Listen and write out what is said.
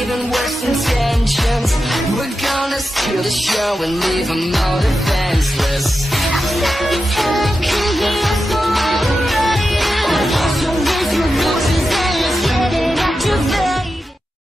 even worse intentions. We're gonna steal the show and leave them out